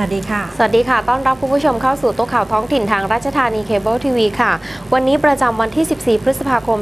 วัสดีค่ะ สวัสดีค่ะ ต้อนรับคุณผู้ชมเข้าสู่โต๊ะข่าวท้องถิ่นทางราชธานีเคเบิลทีวีค่ะ วันนี้ประจำวันที่ 14 พฤษภาคม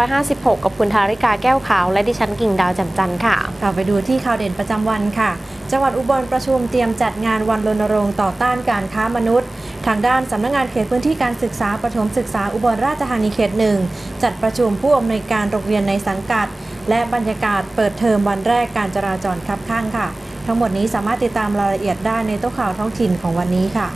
2556 กับคุณธาริกาแก้วขาว และดิฉันกิ่งดาวแจ่มจันทร์ค่ะ เราไปดูที่ข่าวเด่นประจำวันค่ะ จังหวัดอุบลประชุมเตรียมจัดงานวันรณรงค์ต่อต้านการค้ามนุษย์ ทางด้านสำนักงานเขตพื้นที่การศึกษาประถมศึกษาอุบลราชธานีเขตหนึ่งจัดประชุมผู้อำนวยการโรงเรียนในสังกัด และบรรยากาศเปิดเทอมวันแรกการจราจรคับข้างค่ะ ทั้งหมดนี้สามารถติดตามรายละเอียดได้ในโต๊ะข่าวท้องถิ่นของวันนี้ค่ะ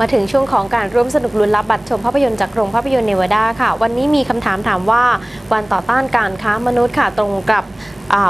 มาถึงช่วงของการร่วมสนุกลุ้นรับบัตรชมภาพยนตร์จากโรงภาพยนตร์เนวาดาค่ะ วันนี้มีคำถามถามว่า วันต่อต้านการค้ามนุษย์ค่ะตรงกับ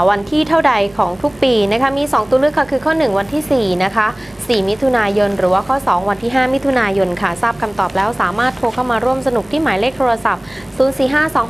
วันที่เท่าใดของทุกปีนะคะมี 2 ตัวเลือกค่ะคือข้อ 1 วันที่ 4 นะคะ 4 มิถุนายน หรือว่าข้อ 2 วันที่ 5 มิถุนายนค่ะ ทราบคำตอบแล้วสามารถโทรเข้ามาร่วมสนุกที่หมายเลขโทรศัพท์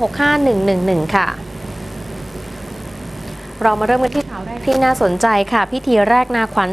0452651111ค่ะ เรามาเริ่มกันที่ข่าวแรกที่น่าสนใจค่ะ พิธีแรกนาขวัญ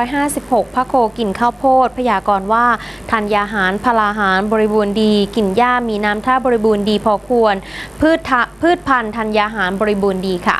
2556 พระโคกินข้าวโพด พยากรณ์ว่าธัญญาหารพลาหาร บริบูรณ์ดี กินหญ้ามีน้ำท่าบริบูรณ์ดีพอควร พืชพืชพันธุ์ธัญญาหารบริบูรณ์ดีค่ะ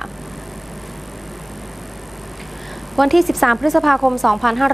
วันที่ 13 พฤษภาคม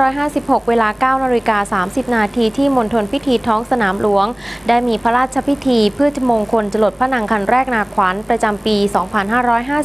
2556 เวลา 9นาฬิกา30 นาทีที่มณฑลพิธีท้องสนามหลวง ได้มีพระราชพิธีเพื่อมงคลจรดพระนางคันแรกนาขวัญประจำปี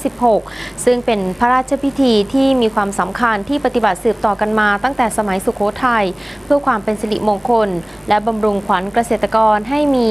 2556 ซึ่งเป็นพระราชพิธีที่มีความสำคัญที่ปฏิบัติสืบต่อกันมาตั้งแต่สมัยสุโขทัยเพื่อความเป็นสิริมงคล และบำรุงขวัญเกษตรกรให้มี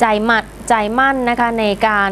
ใจมัดใจมั่นนะคะในการ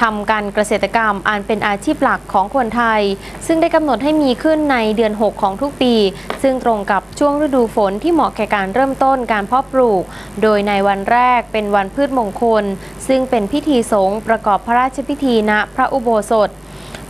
ทำการเกษตรกรรมอันเป็นอาชีพหลักของคนไทย ซึ่งได้กำหนดให้มีขึ้นในเดือน 6 ของทุกปี ซึ่งตรงกับช่วงฤดูฝนที่เหมาะแก่การเริ่มต้นการเพาะปลูก โดยในวันแรกเป็นวันพืชมงคล ซึ่งเป็นพิธีสงฆ์ประกอบพระราชพิธีณพระอุโบสถ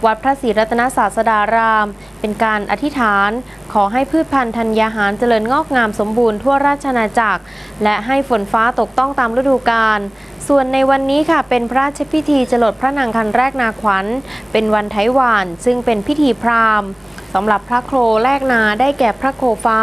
วัดพระศรีรัตนศาสดาราม เป็นการอธิษฐาน ขอให้พืชพันธุ์ธัญญาหารเจริญงอกงามสมบูรณ์ทั่วราชอาณาจักร และให้ฝนฟ้าตกต้องตามฤดูกาลส่วนในวันนี้ค่ะเป็นพระราชพิธีจรดพระนางคันแรกนาขวัญ เป็นวันไทหวาน ซึ่งเป็นพิธีพราหมณ์ สำหรับพระโครแรกนาได้แก่พระโคฟ้า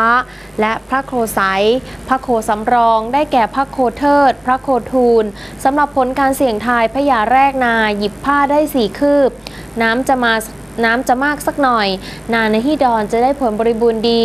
และพระโคใส พระโคสำรอง ได้แก่พระโคเทิด พระโคทูลสำหรับผลการเสี่ยงทายพญาแรกนาหยิบผ้าได้สี่คืบ น้ำจะมาน้ำจะมากสักหน่อย นาในที่ดอนจะได้ผลบริบูรณ์ดี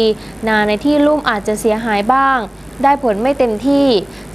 นาในที่ลุ่มอาจจะเสียหายบ้าง ได้ผลไม่เต็มที่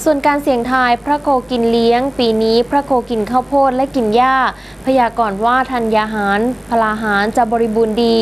ส่วนการเสี่ยงทายพระโคกินเลี้ยง ปีนี้พระโคกินข้าวโพดและกินหญ้า พยากรณ์ว่าธัญญาหาร พลาหารจะบริบูรณ์ดี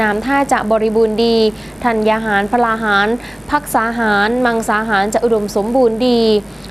น้ำท่าจะบริบูรณ์ดี ธัญญาหารพลาหารพักษาหาร มังสาหารจะอุดมสมบูรณ์ดี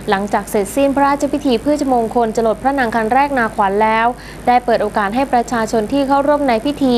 หลังจากเสร็จสิ้นพระราชพิธีเพื่อจมงคลจรดพระนางคันแรกนาขวัญแล้ว ได้เปิดโอกาสให้ประชาชนที่เข้าร่วมในพิธี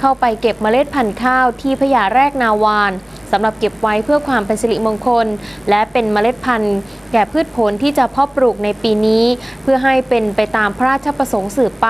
เข้าไปเก็บเมล็ดพันธุ์ข้าวที่พญาแรกนาวานสำหรับเก็บไว้เพื่อความเป็นสิริมงคล และเป็นเมล็ดพันธุ์ แก่พืชผลที่จะเพาะปลูกในปีนี้ เพื่อให้เป็นไปตามพระราชประสงค์สืบไป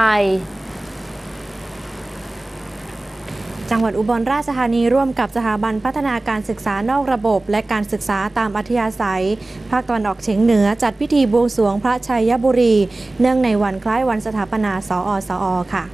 จังหวัดอุบลราชธานีร่วมกับสถาบันพัฒนาการศึกษานอกระบบ และการศึกษาตามอัธยาศัย ภาคตะวันออกเฉียงเหนือจัดพิธีบวงสรวงพระชัยบุรี เนื่องในวันคล้ายวันสถาปนาสอสอค่ะ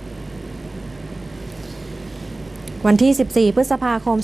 วันที่ 14 พฤษภาคม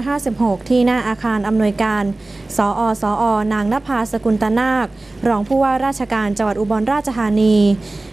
2556 ที่หน้าอาคารอำนวยการ สอสอ นางนภาสกุลตนาค รองผู้ว่าราชการจังหวัดอุบลราชธานี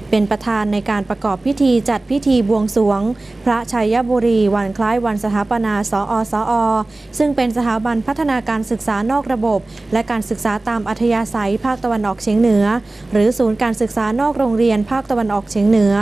เป็นประธานในการประกอบพิธีจัดพิธีบวงสรวง พระชัยบุรีวันคล้ายวันสถาปนา สอสอซึ่งเป็นสถาบันพัฒนาการศึกษานอกระบบ และการศึกษาตามอัธยาศัยภาคตะวันออกเฉียงเหนือ หรือศูนย์การศึกษานอกโรงเรียนภาคตะวันออกเฉียงเหนือ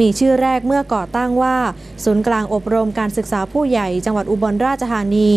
มีชื่อแรกเมื่อก่อตั้งว่า ศูนย์กลางอบรมการศึกษาผู้ใหญ่จังหวัดอุบลราชธานี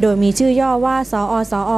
โดยมีชื่อย่อว่า สอสอ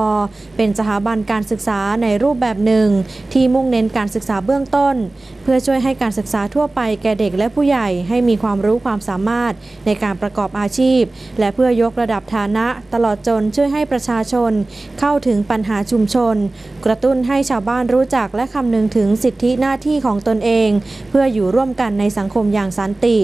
เป็นสถาบันการศึกษาในรูปแบบหนึ่ง ที่มุ่งเน้นการศึกษาเบื้องต้น เพื่อช่วยให้ให้การศึกษาทั่วไปแก่เด็กและผู้ใหญ่ให้มีความรู้ความสามารถในการประกอบอาชีพ และเพื่อยกระดับฐานะตลอดจนช่วยให้ประชาชน เข้าถึงปัญหาชุมชน กระตุ้นให้ชาวบ้านรู้จักและคำนึงถึงสิทธิหน้าที่ของตนเอง เพื่ออยู่ร่วมกันในสังคมอย่างสันติ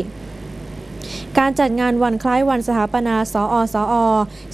การจัดงานวันคล้ายวันสถาปนาสอสอ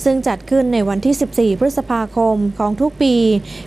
ซึ่งจัดขึ้นในวันที่ 14 พฤษภาคมของทุกปี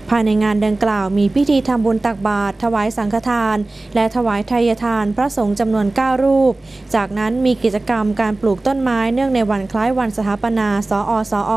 ภายในงานดังกล่าวมีพิธีทำบุญตักบาตรถวายสังฆทาน และถวายทายทานพระสงฆ์จำนวน 9 รูป จากนั้นมีกิจกรรมการปลูกต้นไม้เนื่องในวันคล้ายวันสถาปนาสอสอ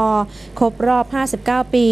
ครบรอบ 59 ปี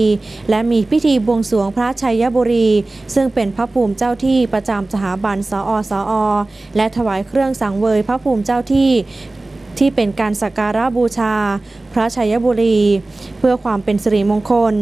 และมีพิธีบวงสรวงพระชัยบุรี ซึ่งเป็นพระภูมิเจ้าที่ประจำสถาบันสอสอและถวายเครื่องสังเวยพระภูมิเจ้าที่ ที่เป็นการสักการะบูชา พระชัยบุรี เพื่อความเป็นสิริมงคล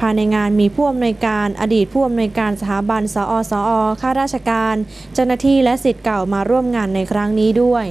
ภายในงานมีผู้อำนวยการอดีตผู้อำนวยการสถาบันสอสอข้าราชการ เจ้าหน้าที่และสิทธิ์เก่ามาร่วมงานในครั้งนี้ด้วย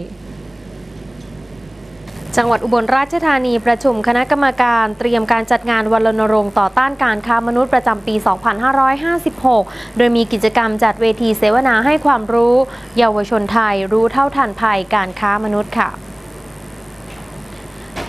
จังหวัดอุบลราชธานีประชุมคณะกรรมการเตรียมการจัดงานวันรณรงค์ต่อต้านการค้ามนุษย์ประจำปี 2556 โดยมีกิจกรรมจัดเวทีเสวนาให้ความรู้ เยาวชนไทยรู้เท่าทันภัยการค้ามนุษย์ค่ะ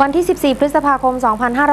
วันที่ 14 พฤษภาคม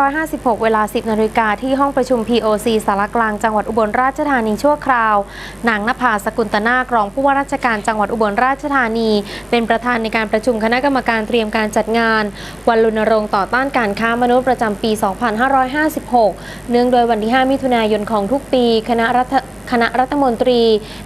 2556 เวลา 10 นาฬิกาที่ห้องประชุม POC สารกลางจังหวัดอุบลราชธานีชั่วคราว นางนภาสกุลตนากรองผู้ว่าราชการจังหวัดอุบลราชธานี เป็นประธานในการประชุมคณะกรรมการเตรียมการจัดงาน วันรณรงค์ต่อต้านการค้ามนุษย์ประจำปี 2556 เนื่องโดยวันที่ 5 มิถุนายนของทุกปี คณะรัฐคณะรัฐมนตรี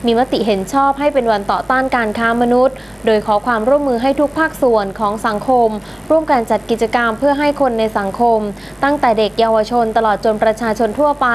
มีมติเห็นชอบให้เป็นวันต่อต้านการค้ามนุษย์ โดยขอความร่วมมือให้ทุกภาคส่วนของสังคม ร่วมกันจัดกิจกรรมเพื่อให้คนในสังคม ตั้งแต่เด็กเยาวชนตลอดจนประชาชนทั่วไป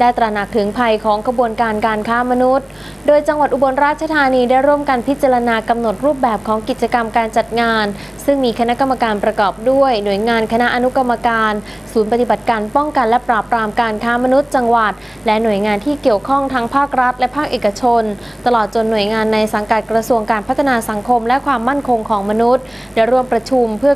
ได้ตระหนักถึงภัยของกระบวนการการค้ามนุษย์ โดยจังหวัดอุบลราชธานีได้ร่วมกันพิจารณากำหนดรูปแบบของกิจกรรมการจัดงาน ซึ่งมีคณะกรรมการประกอบด้วย หน่วยงานคณะอนุกรรมการ ศูนย์ปฏิบัติการป้องกันและปราบปรามการค้ามนุษย์จังหวัด และหน่วยงานที่เกี่ยวข้องทั้งภาครัฐ และภาคเอกชน ตลอดจนหน่วยงานในสังกัดกระทรวงการพัฒนาสังคม และความมั่นคงของมนุษย์ ได้ร่วมประชุมเพื่อ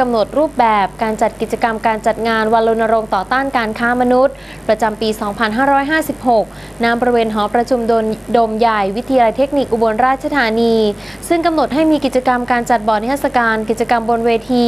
กำหนดรูปแบบการจัดกิจกรรมการจัดงานวันรณรงค์ต่อต้านการค้ามนุษย์ ประจำปี 2556 ณ บริเวณหอประชุมโดดมใหญ่วิทยาลัยเทคนิคอุบลราชธานี ซึ่งกำหนดให้มีกิจกรรมการจัดบอร์ดนิทรรศการ กิจกรรมบนเวที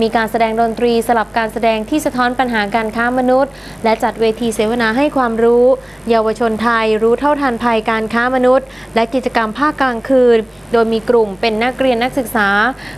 มีการแสดงดนตรีสลับการแสดงที่สะท้อนปัญหาการค้ามนุษย์ และจัดเวทีเสวนาให้ความรู้ เยาวชนไทยรู้เท่าทันภัยการค้ามนุษย์ และกิจกรรมภาคกลางคืน โดยมีกลุ่มเป็นนักเรียนนักศึกษา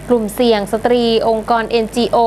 กลุ่มเสี่ยงสตรี องค์กร NGO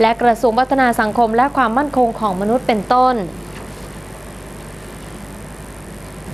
และกระทรวงพัฒนาสังคมและความมั่นคงของมนุษย์เป็นต้น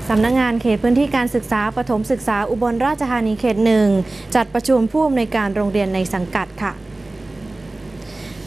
สำนักงานเขตพื้นที่การศึกษาปฐมศึกษาอุบลราชธานีเขตหนึ่งจัดประชุมผู้อำนวยการโรงเรียนในสังกัดค่ะ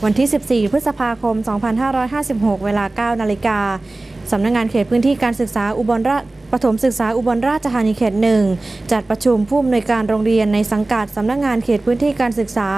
วันที่ 14 พฤษภาคม 2556 เวลา 9 นาฬิกาสำนักงานเขตพื้นที่การศึกษาอุบลราช ปฐมศึกษาอุบลราชธานีเขตหนึ่งจัดประชุมผู้อำนวยการโรงเรียนในสังกัดสำนักงานเขตพื้นที่การศึกษา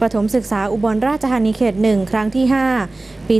ปฐมศึกษาอุบลราชธานีเขตหนึ่งครั้งที่ 5 ปี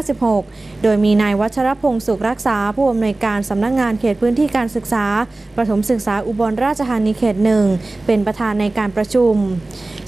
2556 โดยมีนายวัชรพงศ์สุขรักษา ผู้อำนวยการสำนักงานเขตพื้นที่การศึกษา ประถมศึกษาอุบลราชธานีเขตหนึ่งเป็นประธานในการประชุม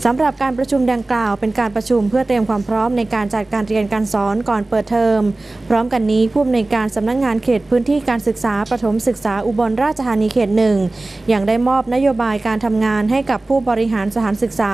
สำหรับการประชุมดังกล่าวเป็นการประชุมเพื่อเตรียมความพร้อมในการจัดการเรียนการสอนก่อนเปิดเทอม พร้อมกันนี้ผู้อำนวยการสำนักงานเขตพื้นที่การศึกษาประถมศึกษาอุบลราชธานีเขตหนึ่งยังได้มอบนโยบายการทำงานให้กับผู้บริหารสถานศึกษา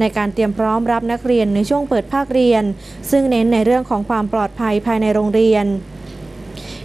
ในการเตรียมพร้อมรับนักเรียนในช่วงเปิดภาคเรียน ซึ่งเน้นในเรื่องของความปลอดภัยภายในโรงเรียน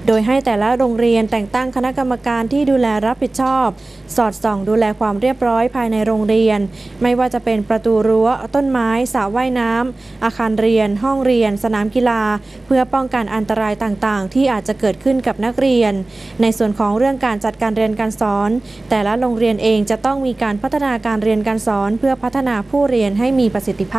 โดยให้แต่ละโรงเรียนแต่งตั้งคณะกรรมการที่ดูแลรับผิดชอบ สอดส่องดูแลความเรียบร้อยภายในโรงเรียน ไม่ว่าจะเป็นประตูรั้ว ต้นไม้สระว่ายน้ำอาคารเรียน ห้องเรียน สนามกีฬา เพื่อป้องกันอันตรายต่างๆ ที่อาจจะเกิดขึ้นกับนักเรียน ในส่วนของเรื่องการจัดการเรียนการสอน แต่ละโรงเรียนเองจะต้องมีการพัฒนาการเรียนการสอน เพื่อพัฒนาผู้เรียนให้มีประสิทธิภ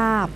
าพ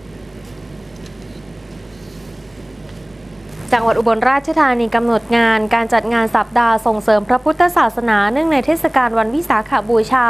จังหวัดอุบลราชธานีกำหนดงานการจัดงานสัปดาห์ส่งเสริมพระพุทธศาสนาเนื่องในเทศกาลวันวิสาขบูชา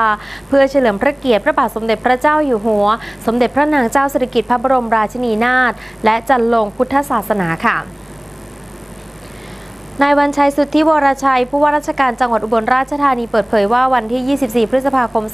เพื่อเฉลิมพระเกียรติพระบาทสมเด็จพระเจ้าอยู่หัว สมเด็จพระนางเจ้าสิริกิติ์พระบรมราชินีนาถและจันลงพุทธศาสนาค่ะ นายวันชัยสุทธิวรชัย ผู้ว่าราชการจังหวัดอุบลราชธานีเปิดเผยว่าวันที่ 24 พฤษภาคม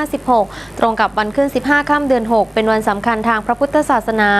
2556 ตรงกับวันขึ้น 15 ค่ำเดือน 6 เป็นวันสำคัญทางพระพุทธศาสนา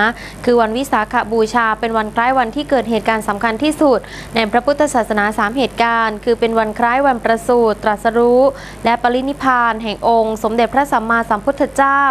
คือวันวิสาขบูชา เป็นวันคล้ายวันที่เกิดเหตุการณ์สำคัญที่สุด ในพระพุทธศาสนา 3 เหตุการณ์ คือเป็นวันคล้ายวันประสูติตรัสรู้ และปรินิพพาน แห่งองค์ สมเด็จพระสัมมาสัมพุทธเจ้า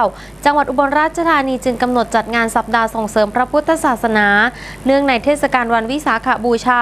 จังหวัดอุบลราชธานีจึงกำหนดจัดงานสัปดาห์ส่งเสริมพระพุทธศาสนา เนื่องในเทศกาลวันวิสาขบูชา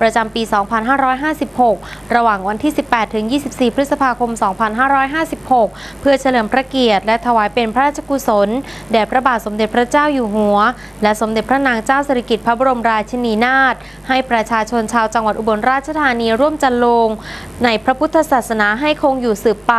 ประจำปี 2556 ระหว่างวันที่ 18 ถึง 24 พฤษภาคม 2556 เพื่อเฉลิมพระเกียรติ และถวายเป็นพระราชกุศล แด่พระบาทสมเด็จพระเจ้าอยู่หัว และสมเด็จพระนางเจ้าสิริกิติ์พระบรมราชินีนาถให้ประชาชนชาวจังหวัดอุบลราชธานีร่วมจันลง ในพระพุทธศาสนาให้คงอยู่สืบไป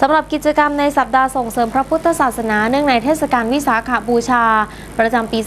สำหรับกิจกรรมในสัปดาห์ส่งเสริมพระพุทธศาสนาเนื่องในเทศกาลวิสาขบูชา ประจำปี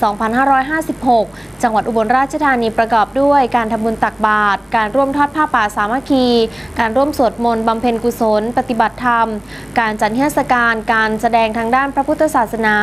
2556 จังหวัดอุบลราชธานีประกอบด้วยการทำบุญตักบาตรการร่วมทอดผ้าป่าสามัคคี การร่วมสวดมนต์บำเพ็ญกุศล ปฏิบัติธรรม การจัดนิทศการการแสดงทางด้านพระพุทธศาสนา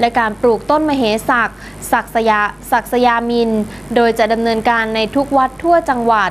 และการปลูกต้นมเหสักศักษยาศักษยามิน โดยจะดำเนินการในทุกวัดทั่วจังหวัด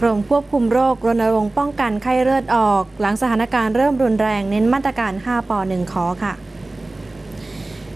กรมควบคุมโรครณรงค์ป้องกันไข้เลือดออก หลังสถานการณ์เริ่มรุนแรงเน้นมาตรการ 5ป1ขอค่ะ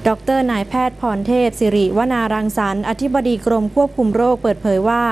ดรนายแพทย์พรเทพ สิริวนารังสรรค์อธิบดีกรมควบคุมโรคเปิดเผยว่า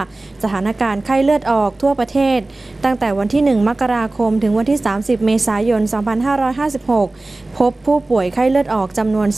สถานการณ์ไข้เลือดออกทั่วประเทศ ตั้งแต่วันที่ 1 มกราคม ถึงวันที่ 30 เมษายน 2556 พบผู้ป่วยไข้เลือดออกจำนวน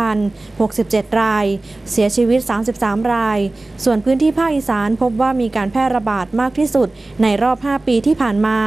26,067 ราย เสียชีวิต 33 ราย ส่วนพื้นที่ภาคอีสานพบว่ามีการแพร่ระบาดมากที่สุดในรอบ 5 ปีที่ผ่านมา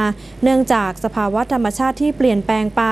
เนื่องจากสภาวะธรรมชาติที่เปลี่ยนแปลงไป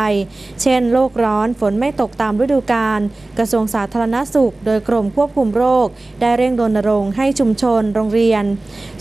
เช่น โลกร้อนฝนไม่ตกตามฤดูกาลกระทรวงสาธารณสุข โดยกรมควบคุมโรค ได้เร่งรณรงค์ให้ชุมชน โรงเรียน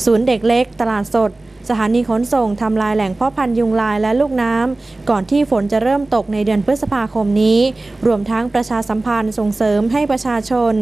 ศูนย์เด็กเล็ก ตลาดสด สถานีขนส่งทำลายแหล่งเพาะพันธุ์ยุงลายและลูกน้ำ ก่อนที่ฝนจะเริ่มตกในเดือนพฤษภาคมนี้ รวมทั้งประชาสัมพันธ์ส่งเสริมให้ประชาชน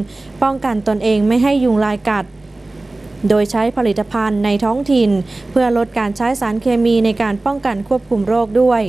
ป้องกันตนเองไม่ให้ยุงลายกัด โดยใช้ผลิตภัณฑ์ในท้องถิ่น เพื่อลดการใช้สารเคมีในการป้องกันควบคุมโรคด้วย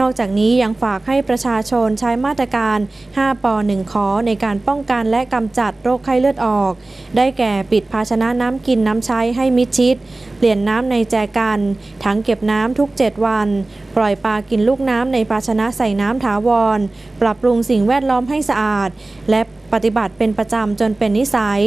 นอกจากนี้ยังฝากให้ประชาชนใช้มาตรการ 5ป1ขอในการป้องกันและกำจัดโรคไข้เลือดออก ได้แก่ปิดภาชนะน้ำกินน้ำใช้ให้มิดชิด เปลี่ยนน้ำในแจกัน ถังเก็บน้ำทุก 7 วัน ปล่อยปลากินลูกน้ำในภาชนะใส่น้ำถาวร ปรับปรุงสิ่งแวดล้อมให้สะอาด และ ปฏิบัติเป็นประจำจนเป็นนิสัย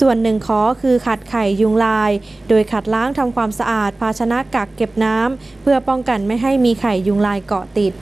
ส่วนหนึ่งขอคือขัดไข่ยุงลาย โดยขัดล้างทำความสะอาด ภาชนะกักเก็บน้ำเพื่อป้องกันไม่ให้มีไข่ยุงลายเกาะติด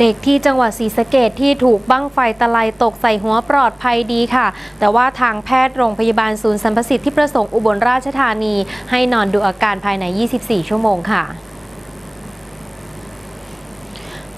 เด็กที่จังหวัดศรีสะเกดที่ถูกบั้งไฟตะไลตกใส่หัวปลอดภัยดีค่ะ แต่ว่าทางแพทย์โรงพยาบาลศูนย์สัมประสิทธิ์ที่ประสงค์อุบลราชธานี ให้นอนดูอาการภายใน 24 ชั่วโมงค่ะ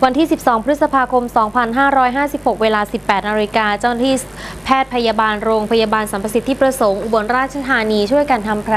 วันที่ 12 พฤษภาคม 2556 เวลา 18 นาฬิกา เจ้าหน้าที่แพทย์พยาบาลโรงพยาบาลสัมประสิทธิ์ที่ประสงค์ อุบลราชธานีช่วยกันทำแผล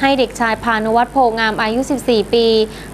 ให้เด็กชายพานุวัฒน์โพงามอายุ 14 ปี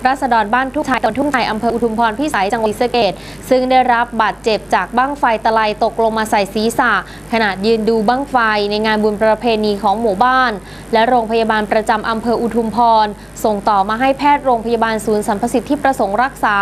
รัษฎรบ้านทุ่งไทยตำบลทุ่งไทยอำเภออุทุมพรพิสัยจังหวัดศรีสะเกษซึ่งได้รับบาดเจ็บจากบั้งไฟตะไลตกลงมาใส่ศีรษะ ขณะยืนดูบั้งไฟในงานบุญประเพณีของหมู่บ้าน และโรงพยาบาลประจำอำเภออุทุมพรส่งต่อมาให้แพทย์โรงพยาบาลศูนย์สัมประสิทธิ์ที่ประสงค์รักษา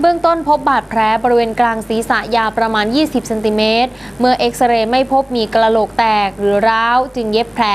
เบื้องต้นพบบาดแผลบริเวณกลางศีรษะยาวประมาณ 20 เซนติเมตร เมื่อเอ็กซเรย์ไม่พบมีกระโหลกแตกหรือร้าวจึงเย็บแผล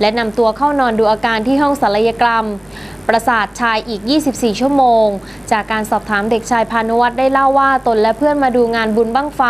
และนำตัวเข้านอนดูอาการที่ห้องศัลยกรรม ประสาทชายอีก 24 ชั่วโมง จากการสอบถามเด็กชายพานุวัฒน์ได้เล่าว่าตนและเพื่อนมาดูงานบุญบั้งไฟ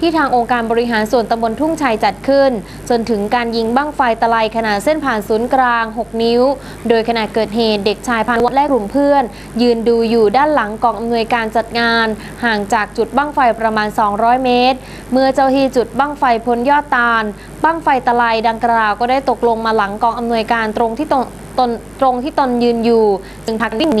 ที่ทางองค์การบริหารส่วนตำบลทุ่งชัยจัดขึ้น จนถึงการยิงบั้งไฟตะไลขนาดเส้นผ่านศูนย์กลาง 6 นิ้ว โดยขณะเกิดเหตุเด็กชายพานุวัฒน์และกลุ่มเพื่อน ยืนดูอยู่ด้านหลังกองอำนวยการจัดงาน ห่างจากจุดบั้งไฟประมาณ 200 เมตร เมื่อเจ้าที่จุดบั้งไฟพ้นยอดตาลบั้งไฟตะไลดังกล่าวก็ได้ตกลงมาหลังกองอำนวยการตรงที่ตรงตนตรงที่ตนยืนอยู่จึงพักวิ่งห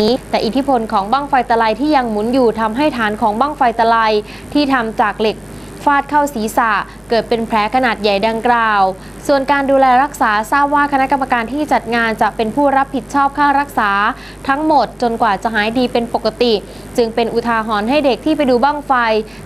นี้ แต่อิทธิพลของบั้งไฟตะไลที่ยังหมุนอยู่ทำให้ฐานของบั้งไฟตะไลที่ทำจากเหล็ก ฟาดเข้าศีรษะ เกิดเป็นแผลขนาดใหญ่ดังกล่าว ส่วนการดูแลรักษาทราบว่าคณะกรรมการที่จัดงานจะเป็นผู้รับผิดชอบค่ารักษา ทั้งหมดจนกว่าจะหายดีเป็นปกติ จึงเป็นอุทาหรณ์ให้เด็กที่ไปดูบั้งไฟ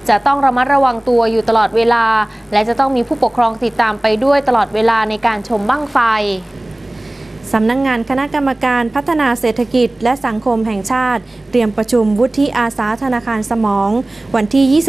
จะต้องระมัดระวังตัวอยู่ตลอดเวลา และจะต้องมีผู้ปกครองติดตามไปด้วยตลอดเวลาในการชมบั้งไฟ สำนักงงานคณะกรรมการพัฒนาเศรษฐกิจและสังคมแห่งชาติ เตรียมประชุมวุฒิอาสาธนาคารสมอง วันที่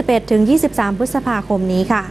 21-23 พฤษภาคมนี้ค่ะ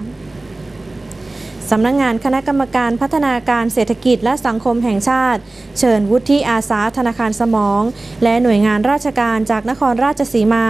สำนักงงานคณะกรรมการพัฒนาการเศรษฐกิจและสังคมแห่งชาติ เชิญวุฒิอาสาธนาคารสมอง และหน่วยงานราชการจากนครราชสีมา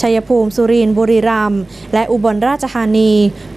ชัยภูมิ สุรินทร์บุรีรัมย์และอุบลราชธานี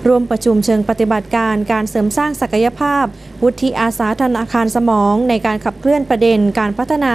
ร่วมประชุมเชิงปฏิบัติการการเสริมสร้างศักยภาพ วุฒิอาสาธนาคารสมอง ในการขับเคลื่อนประเด็นการพัฒนา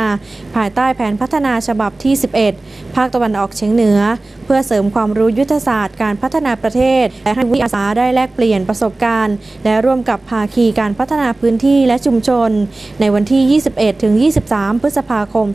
ภายใต้แผนพัฒนาฉบับที่ 11 ภาคตะวันออกเฉียงเหนือ เพื่อเสริมความรู้ยุทธศาสตร์การพัฒนาประเทศและให้วุฒิอาสาได้แลกเปลี่ยนประสบการณ์และร่วมกับภาคีการพัฒนาพื้นที่และชุมชน ในวันที่ 21 ถึง 23 พฤษภาคม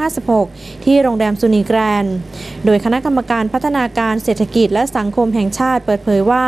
2556 ที่โรงแรมสุนีแกรนด์โดยคณะกรรมการพัฒนาการเศรษฐกิจและสังคมแห่งชาติเปิดเผยว่า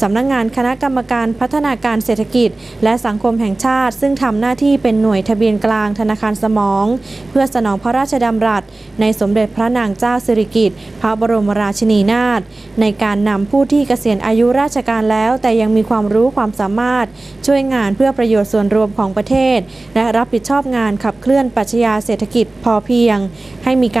สำนักงานคณะกรรมการพัฒนาการเศรษฐกิจ และสังคมแห่งชาติ ซึ่งทำหน้าที่เป็นหน่วยทะเบียนกลางธนาคารสมอง เพื่อสนองพระราชดำรัส ในสมเด็จพระนางเจ้าสิริกิติ์พระบรมราชินีนาถในการนำผู้ที่เกษียณอายุราชการแล้ว แต่ยังมีความรู้ความสามารถ ช่วยงานเพื่อประโยชน์ส่วนรวมของประเทศ และรับผิดชอบงานขับเคลื่อนปรัชญาเศรษฐกิจพอเพียง ให้มีก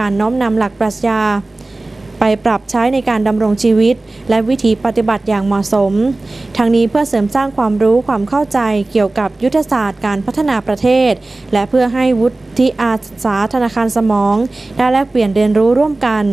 ารน้อมนำหลักปรัชญา ไปปรับใช้ในการดำรงชีวิต และวิธีปฏิบัติอย่างเหมาะสม ทั้งนี้เพื่อเสริมสร้างความรู้ความเข้าใจเกี่ยวกับยุทธศาสตร์การพัฒนาประเทศ และเพื่อให้วุฒิอาสาธนาคารสมอง ได้แลกเปลี่ยนเรียนรู้ร่วมกัน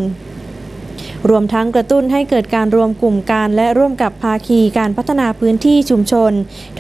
รวมทั้งกระตุ้นให้เกิดการรวมกลุ่มการและร่วมกับภาคีการพัฒนาพื้นที่ชุมชน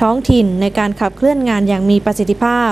ท้องถิ่นในการขับเคลื่อนงานอย่างมีประสิทธิภาพ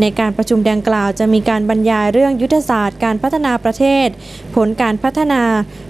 ในการประชุมดังกล่าวจะมีการบรรยายเรื่องยุทธศาสตร์การพัฒนาประเทศ ผลการพัฒนา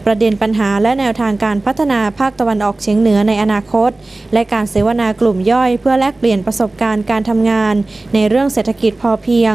ประเด็นปัญหาและแนวทางการพัฒนาภาคตะวันออกเฉียงเหนือในอนาคต และการเสวนากลุ่มย่อยเพื่อแลกเปลี่ยนประสบการณ์การทำงาน ในเรื่องเศรษฐกิจพอเพียง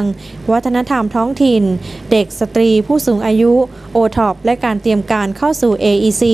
วัฒนธรรมท้องถิ่น เด็กสตรีผู้สูงอายุ โอท็อปและการเตรียมการเข้าสู่ AEC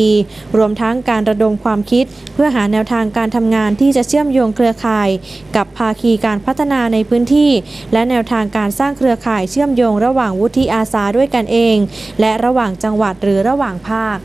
รวมทั้งการระดมความคิด เพื่อหาแนวทางการทำงานที่จะเชื่อมโยงเครือข่าย กับภาคีการพัฒนาในพื้นที่ และแนวทางการสร้างเครือข่ายเชื่อมโยงระหว่างวุฒิอาสาด้วยกันเอง และระหว่างจังหวัดหรือระหว่างภาค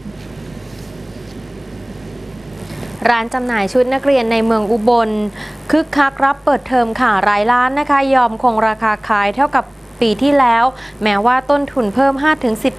ร้านจำหน่ายชุดนักเรียนในเมืองอุบลคึกคักรับเปิดเทอมค่ะรายล้านนะคะ ยอมคงราคาขายเท่ากับ ปีที่แล้ว แม้ว่าต้นทุนเพิ่ม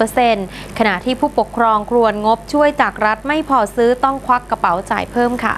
5-10%ขณะที่ผู้ปกครองกรวนงบช่วยจากรัฐไม่พอซื้อต้องควักกระเป๋าจ่ายเพิ่มค่ะ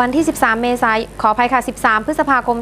วันที่ 13 เมษายน ขออภัยค่ะ 13 พฤษภาคม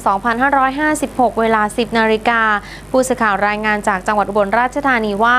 2556 เวลา 10 นาฬิกา ผู้สื่อข่าวรายงานจากจังหวัดอุบลราชธานีว่า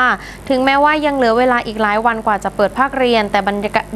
ถึงแม้ว่ายังเหลือเวลาอีกหลายวันกว่าจะเปิดภาคเรียน แต่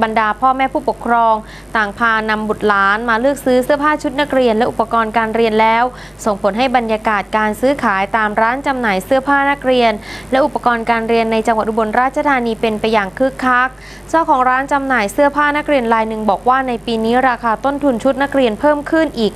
บรรดาพ่อแม่ผู้ปกครอง ต่างพานำบุตรหลานมาเลือกซื้อเสื้อผ้าชุดนักเรียนและอุปกรณ์การเรียนแล้ว ส่งผลให้บรรยากาศการซื้อขายตามร้านจำหน่ายเสื้อผ้านักเรียน และอุปกรณ์การเรียนในจังหวัดอุบลราชธานีเป็นไปอย่างคึกคัก เจ้าของร้านจำหน่ายเสื้อผ้านักเรียนรายหนึ่งบอกว่าในปีนี้ราคาต้นทุนชุดนักเรียนเพิ่มขึ้นอีก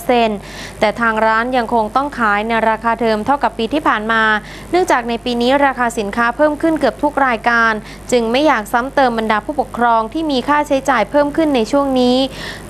5-10%แต่ทางร้านยังคงต้องขายในราคาเดิมเท่ากับปีที่ผ่านมา เนื่องจากในปีนี้ราคาสินค้าเพิ่มขึ้นเกือบทุกรายการ จึงไม่อยากซ้ำเติมบรรดาผู้ปกครองที่มีค่าใช้จ่ายเพิ่มขึ้นในช่วงนี้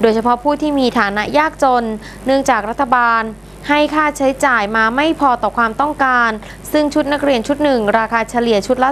โดยเฉพาะผู้ที่มีฐานะยากจน เนื่องจากรัฐบาลให้ค่าใช้จ่ายมาไม่พอต่อความต้องการ ซึ่งชุดนักเรียนชุดหนึ่งราคาเฉลี่ยชุดละ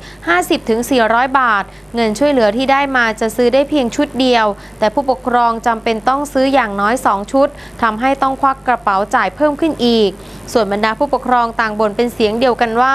350ถึง400 บาท เงินช่วยเหลือที่ได้มาจะซื้อได้เพียงชุดเดียว แต่ผู้ปกครองจำเป็นต้องซื้ออย่างน้อย 2 ชุดทำให้ต้องควักกระเป๋าจ่ายเพิ่มขึ้นอีก ส่วนบรรดาผู้ปกครองต่างบ่นเป็นเสียงเดียวกันว่า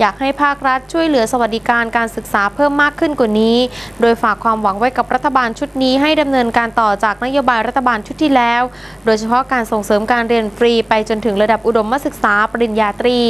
อยากให้ภาครัฐช่วยเหลือสวัสดิการการศึกษาเพิ่มมากขึ้นกว่านี้ โดยฝากความหวังไว้กับรัฐบาลชุดนี้ให้ดำเนินการต่อจากนโยบายรัฐบาลชุดที่แล้ว โดยเฉพาะการส่งเสริมการเรียนฟรีไปจนถึงระดับอุดมศึกษาปริญญาตรี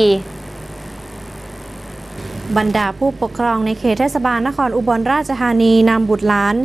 บรรดาผู้ปกครองในเขตเทศบาลนครอุบลราชธานีนำบุตรหลาน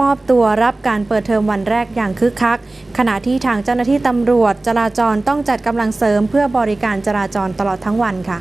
มอบตัวรับการเปิดเทอมวันแรกอย่างคึกคัก ขณะที่ทางเจ้าหน้าที่ตำรวจ จราจรต้องจัดกำลังเสริมเพื่อบริการจราจรตลอดทั้งวันค่ะ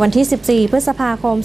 วันที่ 14 พฤษภาคม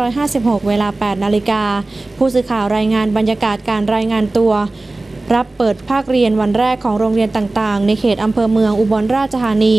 2556 เวลา 8 นาฬิกา ผู้สื่อข่าวรายงานบรรยากาศการรายงานตัว รับเปิดภาคเรียนวันแรกของโรงเรียนต่างๆ ในเขตอำเภอเมืองอุบลราชธานี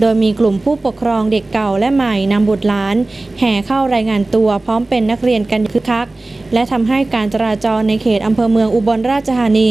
โดยมีกลุ่มผู้ปกครองเด็กเก่าและใหม่นำบุตรหลาน แห่เข้ารายงานตัวพร้อมเป็นนักเรียนกันคึกคัก และทำให้การจราจรในเขตอำเภอเมืองอุบลราชธานี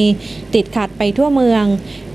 ติดขัดไปทั่วเมือง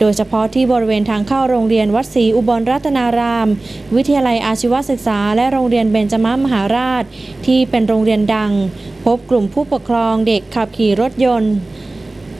โดยเฉพาะที่บริเวณทางเข้าโรงเรียนวัดศรีอุบลรัตนาราม วิทยาลัยอาชีวศึกษา และโรงเรียนเบญจมามหาราช ที่เป็นโรงเรียนดัง พบกลุ่มผู้ปกครองเด็กขับขี่รถยนต์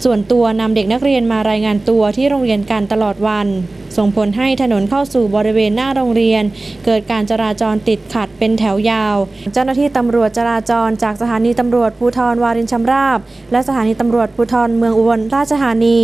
ส่วนตัวนำเด็กนักเรียนมารายงานตัวที่โรงเรียนกันตลอดวัน ส่งผลให้ถนนเข้าสู่บริเวณหน้าโรงเรียน เกิดการจราจรติดขัดเป็นแถวยาว เจ้าหน้าที่ตำรวจจราจรจากสถานีตำรวจภูธรวารินชำราบ และสถานีตำรวจภูธรเมืองอุบลราชธานี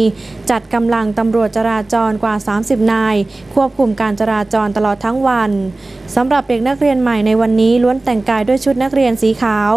จัดกำลังตำรวจจราจรกว่า 30 นาย ควบคุมการจราจรตลอดทั้งวันสำหรับเด็กนักเรียนใหม่ในวันนี้ล้วนแต่งกายด้วยชุดนักเรียนสีขาว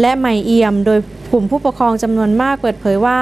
และใหม่เอี่ยมโดย กลุ่มผู้ปกครองจำนวนมากเปิดเผยว่า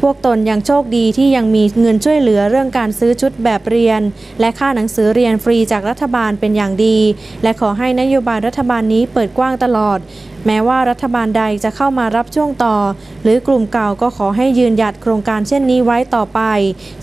พวกตนยังโชคดีที่ยังมีเงินช่วยเหลือเรื่องการซื้อชุดแบบเรียน และค่าหนังสือเรียนฟรีจากรัฐบาลเป็นอย่างดี และขอให้นโยบายรัฐบาลนี้เปิดกว้างตลอด แม้ว่ารัฐบาลใดจะเข้ามารับช่วงต่อ หรือกลุ่มเก่าก็ขอให้ยืนหยัดโครงการเช่นนี้ไว้ต่อไป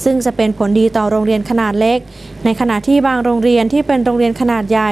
ซึ่งจะเป็นผลดีต่อโรงเรียนขนาดเล็ก ในขณะที่บางโรงเรียนที่เป็นโรงเรียนขนาดใหญ่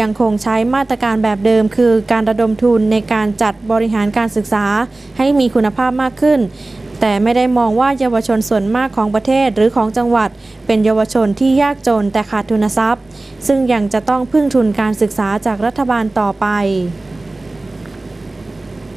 ยังคงใช้มาตรการแบบเดิม คือการระดมทุนในการจัดบริหารการศึกษาให้มีคุณภาพมากขึ้น แต่ไม่ได้มองว่าเยาวชนส่วนมากของประเทศหรือของจังหวัด เป็นเยาวชนที่ยากจนแต่ขาดทุนทรัพย์ ซึ่งยังจะต้องพึ่งทุนการศึกษาจากรัฐบาลต่อไป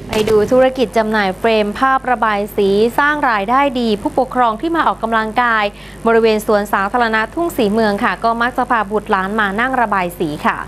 ไปดูธุรกิจจำหน่ายเฟรมภาพระบายสีสร้างรายได้ดี ผู้ปกครองที่มาออกกำลังกาย บริเวณสวนสาธารณะทุ่งสีเมืองค่ะ ก็มักจะพาบุตรหลานมานั่งระบายสีค่ะ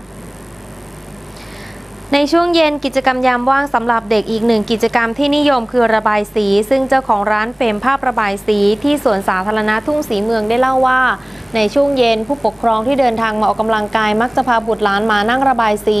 ในช่วงเย็นกิจกรรมยามว่างสำหรับเด็กอีกหนึ่งกิจกรรมที่นิยมคือระบายสี ซึ่งเจ้าของร้านเฟรมภาพระบายสีที่สวนสาธารณะทุ่งสีเมืองได้เล่าว่า ในช่วงเย็นผู้ปกครองที่เดินทางมาออกกำลังกายมักจะพาบุตรหลานมานั่งระบายสี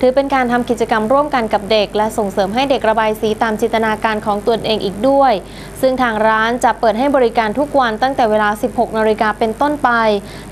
ถือเป็นการทำกิจกรรมร่วมกันกับเด็ก และส่งเสริมให้เด็กระบายสีตามจินตนาการของตนเองอีกด้วย ซึ่งทางร้านจะเปิดให้บริการทุกวันตั้งแต่เวลา 16 นาฬิกาเป็นต้นไป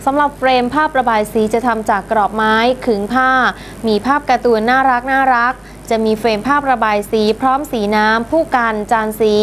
สำหรับเฟรมภาพระบายสีจะทำจากกรอบไม้ ขึงผ้า มีภาพการ์ตูนน่ารักน่ารัก จะมีเฟรมภาพระบายสีพร้อมสีน้ำ ผู้กัน จานสี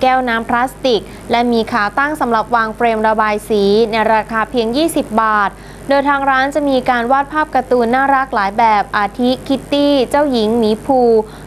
แก้วน้ำพลาสติก และมีขาตั้งสำหรับวางเฟรมระบายสี ในราคาเพียง 20 บาท โดยทางร้านจะมีการวาดภาพการ์ตูนน่ารักหลายแบบ อาทิคิตตี้ เจ้าหญิงหมีภู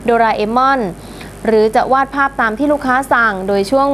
โดราเอมอน หรือจะวาดภาพตามที่ลูกค้าสั่ง โดยช่วง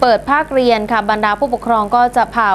เปิดภาคเรียนค่ะบรรดาผู้ปกครองก็จะพา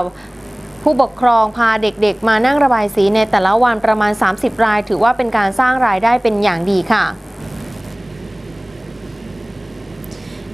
ผู้ปกครองพาเด็กๆ มานั่งระบายสีในแต่ละวันประมาณ 30 ราย ถือว่าเป็นการสร้างรายได้เป็นอย่างดีค่ะ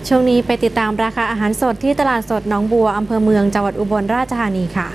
ช่วงนี้ไปติดตามราคาอาหารสดที่ตลาดสดหนองบัวอำเภอเมืองจังหวัดอุบลราชธานีค่ะ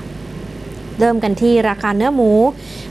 เริ่มกันที่ราคาเนื้อหมู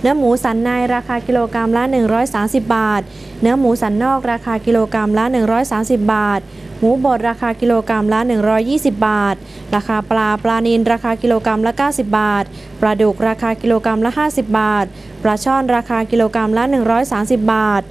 เนื้อหมูสันในราคากิโลกรัมละ 130 บาท เนื้อหมูสันนอกราคากิโลกรัมละ 130 บาท หมูบดราคากิโลกรัมละ 120 บาท ราคาปลาปลานิลราคากิโลกรัมละ 90 บาท ปลาดุกราคากิโลกรัมละ 50 บาท ปลาช่อนราคากิโลกรัมละ 130 บาท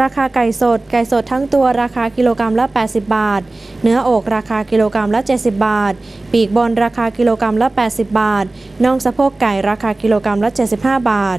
ราคาไก่สด ไก่สดทั้งตัวราคากิโลกรัมละ 80 บาท เนื้ออกราคากิโลกรัมละ 70 บาท ปีกบนราคากิโลกรัมละ 80 บาท น่องสะโพกไก่ราคากิโลกรัมละ 75 บาท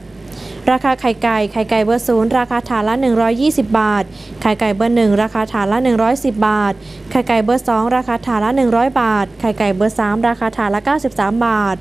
ราคาไข่ไก่ ไข่ไก่เบอร์ศูนย์ราคาถาดละ 120 บาท ไข่ไก่เบอร์หนึ่งราคาถาดละ 110 บาท ไข่ไก่เบอร์สองราคาถาดละ 100 บาท ไข่ไก่เบอร์สามราคาถาดละ 93 บาท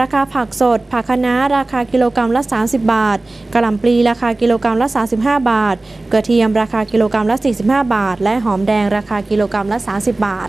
ราคาผักสด ผักคะน้าราคากิโลกรัมละ 30 บาทกระหล่ำปลีราคากิโลกรัมละ 35 บาท กระเทียมราคากิโลกรัมละ 45 บาท และหอมแดงราคากิโลกรัมละ 30 บาท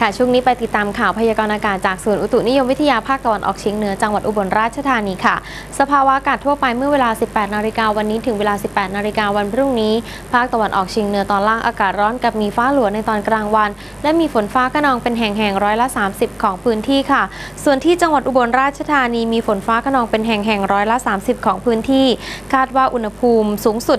ค่ะ ช่วงนี้ไปติดตามข่าวพยากรณ์อากาศจากศูนย์อุตุนิยมวิทยาภาคตะวันออกเฉียงเหนือจังหวัดอุบลราชธานีค่ะ สภาวะอากาศทั่วไปเมื่อเวลา 18 นาฬิกาวันนี้ถึงเวลา 18 นาฬิกาวันพรุ่งนี้ ภาคตะวันออกเฉียงเหนือตอนล่างอากาศร้อนกับมีฟ้าหลวในตอนกลางวัน และมีฝนฟ้าขนองเป็นแห่งๆร้อยละ 30 ของพื้นที่ค่ะ ส่วนที่จังหวัดอุบลราชธานีมีฝนฟ้าขนองเป็นแห่งๆร้อยละ 30 ของพื้นที่ คาดว่าอุณหภูมิสูงสุด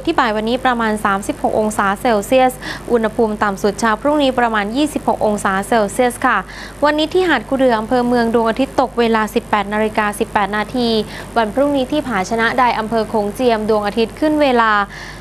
ที่บ่ายวันนี้ประมาณ 36 องศาเซลเซียส อุณหภูมิต่ำสุดเช้าพรุ่งนี้ประมาณ 26 องศาเซลเซียสค่ะ วันนี้ที่หาดกูเรืออำเภอเมืองดวงอาทิตย์ตกเวลา 18นาฬิกา18 นาทีวันพรุ่งนี้ที่ผาชนะใดอำเภอคงเจียมดวงอาทิตย์ขึ้นเวลา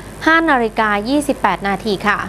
5นาฬิกา28 นาทีค่ะ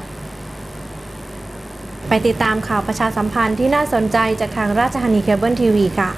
ไปติดตามข่าวประชาสัมพันธ์ที่น่าสนใจจากทางราชธานีเคเบิลทีวีค่ะ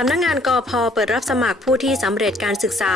สำนักงงานกอพเปิดรับสมัครผู้ที่สำเร็จการศึกษา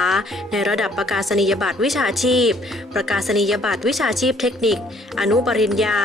ในระดับประกาศนียบัตรวิชาชีพ ประกาศนียบัตรวิชาชีพเทคนิค อนุปริญญา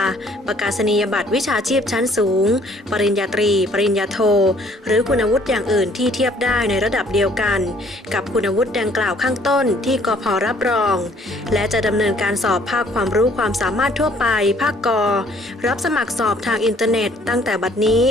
ประกาศนียบัตรวิชาชีพชั้นสูง ปริญญาตรี ปริญญาโท หรือคุณวุฒิอย่างอื่นที่เทียบได้ในระดับเดียวกัน กับคุณวุฒิดังกล่าวข้างต้นที่กพรับรอง และจะดำเนินการสอบภาคความรู้ความสามารถทั่วไป ภาคกรับสมัครสอบทางอินเทอร์เน็ต ตั้งแต่บัดนี้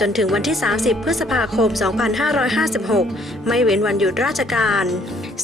จนถึงวันที่ 30 พฤษภาคม 255 2556 ไม่เว้นวันหยุดราชการ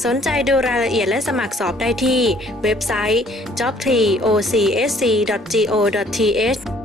สนใจดูรายละเอียดและสมัครสอบได้ที่ เว็บไซต์ job3ocsc.go.th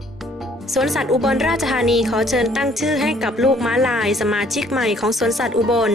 สวนสัตว์อุบลราชธานีขอเชิญตั้งชื่อให้กับลูกม้าลายสมาชิกใหม่ของสวนสัตว์อุบล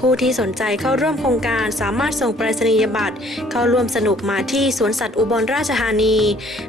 ผู้ที่สนใจเข้าร่วมโครงการสามารถส่งไปรษณียบัตร เข้าร่วมสนุกมาที่สวนสัตว์อุบลราชธานี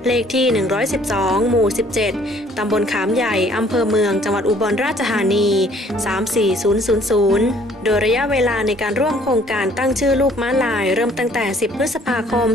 เลขที่ 112 หมู่ 17 ตำบลขามใหญ่ อำเภอเมือง จังหวัดอุบลราชธานี 34000 โดยระยะเวลาในการร่วมโครงการตั้งชื่อลูกม้าลาย เริ่มตั้งแต่ 10 พฤษภาคม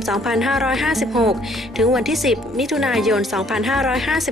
2556 ถึงวันที่ 10 มิถุนายน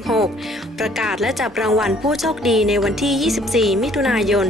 2556 ประกาศและจับรางวัลผู้โชคดีในวันที่ 24 มิถุนายน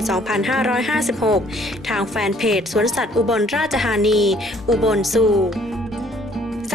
2556 ทางแฟนเพจสวนสัตว์อุบลราชธานี อุบลซู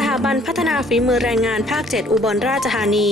ถาบันพัฒนาฝีมือแรงงานภาค 7 อุบลราชธานี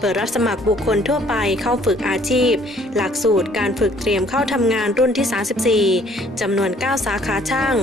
เปิดรับสมัครบุคคลทั่วไปเข้าฝึกอาชีพ หลักสูตรการฝึกเตรียมเข้าทำงานรุ่นที่ 34 จำนวน 9 สาขาช่าง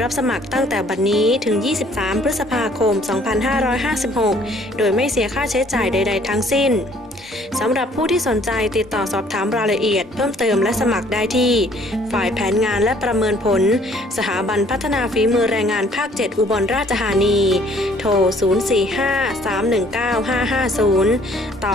รับสมัครตั้งแต่บัดนนี้ถึง 23 พฤษภาคม 2556 โดยไม่เสียค่าใช้จ่ายใด ๆ ทั้งสิ้น สำหรับผู้ที่สนใจติดต่อสอบถามรายละเอียด เพิ่มเติมและสมัครได้ที่ ฝ่ายแผนงานและประเมินผล สถาบันพัฒนาฝีมือแรงงานภาค 7 อุบลราชธานี โทร 045-319-550 ต่อ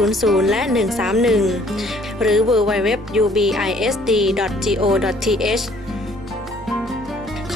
200 และ 131 หรือ www.ubisd.go.th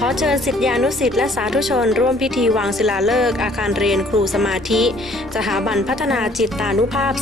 อเชิญสิทธิานุสิทธิ์และสาธุชน ร่วมพิธีวางศิลาฤกษ์อาคารเรียนครูสมาธิ สถาบันพัฒนาจิตตานุภาพ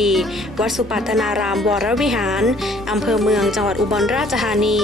44 วัดสุปัตนารามวรวิหาร อำเภอเมืองจังหวัดอุบลราชธานี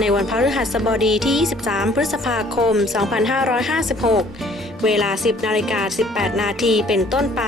ในวันพฤหัสบดีที่ 23 พฤษภาคม 2556 เวลา 10นาฬิกา18 นาทีเป็นต้นไป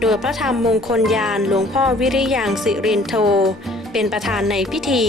โดยพระธรรมมงคลยานหลวงพ่อวิริยังสิรินโท เป็นประธานในพิธี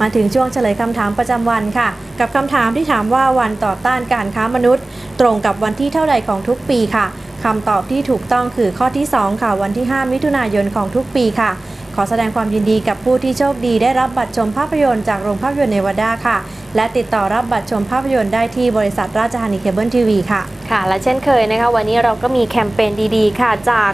มาถึงช่วงเฉลยคำถามประจำวันค่ะ กับคำถามที่ถามว่าวันต่อต้านการค้ามนุษย์ ตรงกับวันที่เท่าใดของทุกปีค่ะคำตอบที่ถูกต้องคือข้อที่ 2 ค่ะ วันที่ 5 มิถุนายนของทุกปีค่ะ ขอแสดงความยินดีกับผู้ที่โชคดีได้รับบัตรชมภาพยนตร์จากโรงภาพยนตร์เนวาดาค่ะและติดต่อรับบัตรชมภาพยนตร์ได้ที่บริษัทราชธานีเคเบิลทีวีค่ะ ค่ะ และเช่นเคยนะคะ วันนี้เราก็มีแคมเปญดีๆ ค่ะ จาก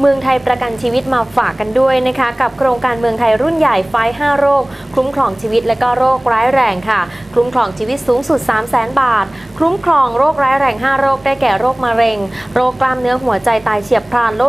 เมืองไทยประกันชีวิตมาฝากกันด้วยนะคะ กับโครงการเมืองไทยรุ่นใหญ่ไฟ5โรค คุ้มครองชีวิตและก็โรคร้ายแรงค่ะ คุ้มครองชีวิตสูงสุด 3 0 0 0 0 0บาท คุ้มครองโรคร้ายแรง 5 โรคได้แก่โรคมะเร็ง โรคกล้ามเนื้อหัวใจตายเฉียบพลันโ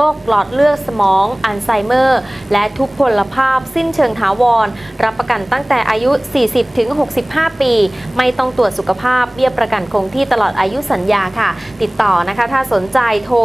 รคหลอดเลือดสมองอัลไซเมอร์ และทุพพลภาพสิ้นเชิงถาวร รับประกันตั้งแต่อายุ 40-65ปี ไม่ต้องตรวจสุขภาพเบี้ยประกันคงที่ตลอดอายุสัญญาค่ะ ติดต่อนะคะ ถ้าสนใจโทร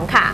02-975-5722 ค่ะ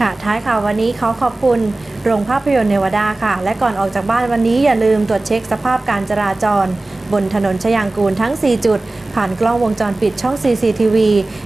ค่ะ ท้ายข่าววันนี้เขาขอบคุณโรงภาพยนตร์เนวาดาค่ะ และก่อนออกจากบ้านวันนี้อย่าลืมตรวจเช็คสภาพการจราจร บนถนนชยางกูลทั้ง 4 จุด ผ่านกล้องวงจรปิดช่อง CCTV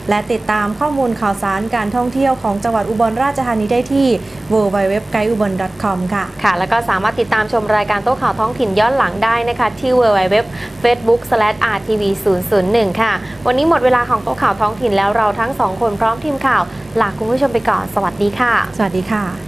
และติดตามข้อมูลข่าวสารการท่องเที่ยวของจังหวัดอุบลราชธานีได้ที่ www.guideubon.com ค่ะ ค่ะ แล้วก็สามารถติดตามชมรายการโต๊ะข่าวท้องถิ่นย้อนหลังได้นะคะที่ www.facebook/rtv001 ค่ะ วันนี้หมดเวลาของโต๊ะข่าวท้องถิ่นแล้วเราทั้งสองคนพร้อมทีมข่าวลาคุณผู้ชมไปก่อน สวัสดีค่ะ สวัสดีค่ะ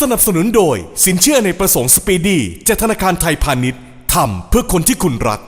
สนับสนุนโดยสินเชื่อในประสงค์สปีดีจากธนาคารไทยพาณิชย์ทำเพื่อคนที่คุณรัก